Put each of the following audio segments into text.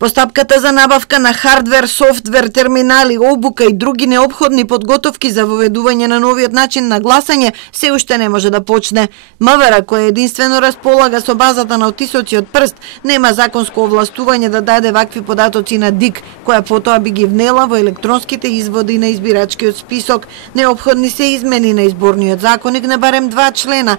Постапката за набавка на хардвер, софтвер, терминали, обука и други необходни подготовки за воведување на новиот начин на гласање се уште не може да почне. МВР, која единствено располага со базата на отисоци од прст, нема законско овластување да даде вакви податоци на ДИК, која потоа би ги внела во електронските изводи на избирачкиот список. Необходни се измени на изборниот законник на барем два члена,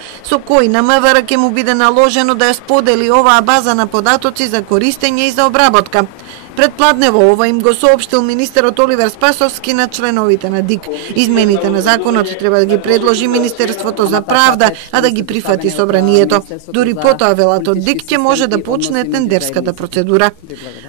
со кои на МВР ќе му биде наложено да ја сподели оваа база на податоци за користење и за обработка Пред Предпладнево ова им го соопштил министерот Оливер Спасовски на членовите на ДИК. Измените на законот треба да ги предложи Министерството за правда, а да ги прифати собранието. Дури потоа велат од ДИК ќе може да почне тендерската процедура.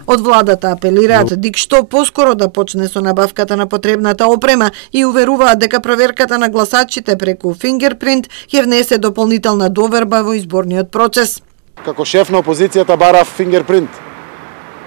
Од владата апелираат да ДИК што поскоро да почне со набавката на потребната опрема и уверуваат дека проверката на гласачите преку фингерпринт ќе внесе дополнителна доверба во изборниот процес. Како шеф на опозицијата барав фингерпринт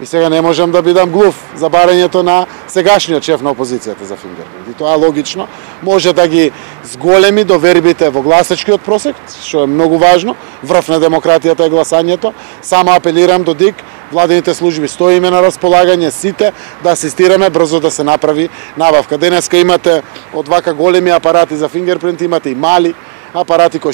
И сега не можам да бидам глув за барањето на сегашниот шеф на опозицијата за Фингерберг. И тоа е логично. Може да ги зголеми довербите во гласачкиот просек, што е многу важно. Врв на демократијата е гласањето. Само апелирам до ДИК, владените служби стоиме на располагање сите да асистираме брзо да се направи набавка. Денеска имате од вака големи апарати за фингерпринт, имате и мали апарати кои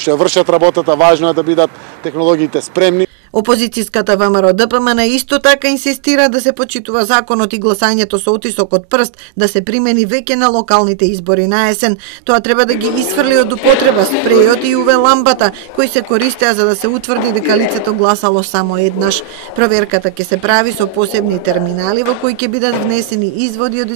што вршат работата, важно е да бидат технологиите спремни. Опозицијската ВМРО ДПМН исто така инсистира да се почитува законот и гласањето со утисок од прст да се примени веќе на локалните избори на есен. Тоа треба да ги изфрли од употреба спрејот и уве ламбата кои се користеа за да се утврди дека лицето гласало само еднаш. Проверката ќе се прави со посебни терминали во кои ќе бидат внесени изводи од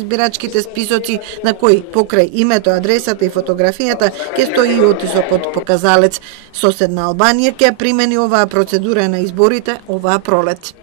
избирачките списоци на кои покрај името, адресата и фотографијата ќе стои и отисокот показалец. Соседна Албанија ќе примени оваа процедура на изборите оваа пролет.